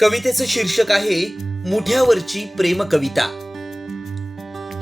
कवितेचं शीर्षक आहे मुठ्यावरची प्रेम कविता.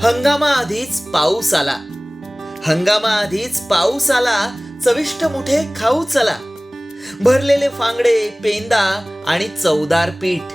हंगामाआधीच पाऊस आला. हंगामाआधीच पाऊस आला चविष्ट मुठे खाऊ चला. भरलेले फांगडे पेंदा आणि चवदार पीठ.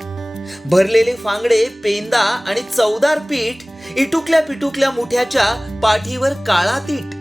भरलेले फांगडे पेंदा आणि चवदार पीठ इटुकल्या पिटुकल्या मुठ्याच्या पाठीवर काळा तीट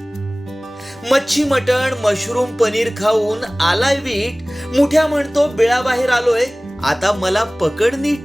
मच्छी मटण मशरूम पनीर खाऊन आलाय वीट. मुठ्या म्हणतो बिळाबाहेर आलोय आता मला पकड नीट.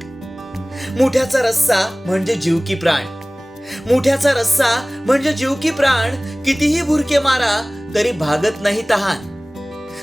मुठ्याचा रस्सा म्हणजे जीव की प्राण. मुठ्याचा रस्सा म्हणजे जीव की प्राण. कितीही भुरके मारा तरी भागत नाही तहान.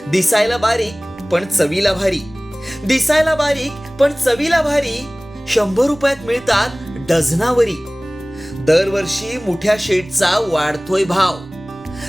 दिसायला बारीक पण चवीला भारी. दिसायला बारीक पण चवीला भारी. शंभर रुपयात मिळतात डझनावरी. दरवर्षी मोठ्या शेटचा वाढतोय भाव.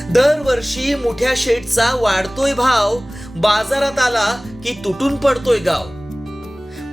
दरवर्षी मोठ्या शेटचा वाढतोय भाव. बाजारात आला की तुटून पडतोय गाव.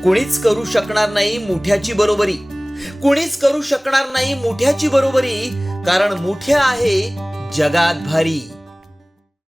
कुणीच करू शकणार नाही मोठ्याची बरोबरी. कुणीच करू शकणार नाही मोठ्याची बरोबरी कारण मोठ्या आहे जगात भारी.